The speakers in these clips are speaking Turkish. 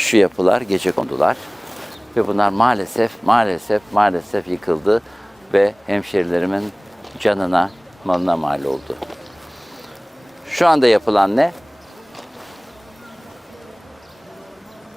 şu yapılar gece kondular. Ve bunlar maalesef, maalesef, maalesef yıkıldı ve hemşerilerimin canına, malına mal oldu. Şu anda yapılan ne?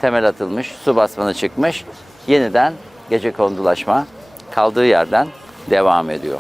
Temel atılmış, su basmanı çıkmış. Yeniden gece kondulaşma kaldığı yerden devam ediyor.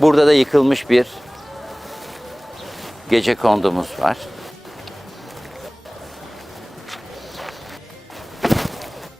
Burada da yıkılmış bir gece kondumuz var.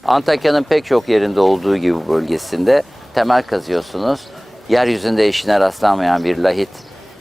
Antakya'nın pek çok yerinde olduğu gibi bölgesinde temel kazıyorsunuz. Yeryüzünde eşine rastlanmayan bir lahit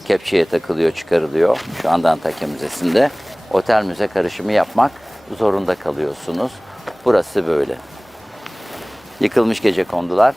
kepçeye takılıyor, çıkarılıyor. Şu anda Antakya Müzesi'nde. Otel müze karışımı yapmak zorunda kalıyorsunuz. Burası böyle. Yıkılmış gece kondular,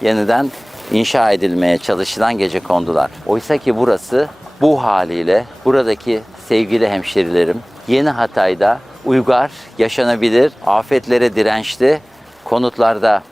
yeniden inşa edilmeye çalışılan gece kondular. Oysa ki burası bu haliyle buradaki sevgili hemşerilerim Yeni Hatay'da uygar, yaşanabilir, afetlere dirençli konutlarda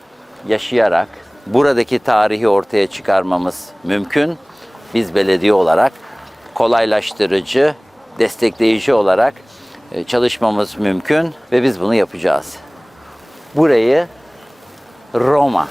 yaşayarak buradaki tarihi ortaya çıkarmamız mümkün. Biz belediye olarak kolaylaştırıcı, destekleyici olarak e, çalışmamız mümkün ve biz bunu yapacağız. Burayı Roma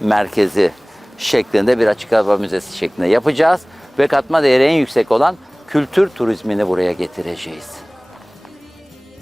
merkezi şeklinde bir açık hava müzesi şeklinde yapacağız ve katma değeri en yüksek olan kültür turizmini buraya getireceğiz.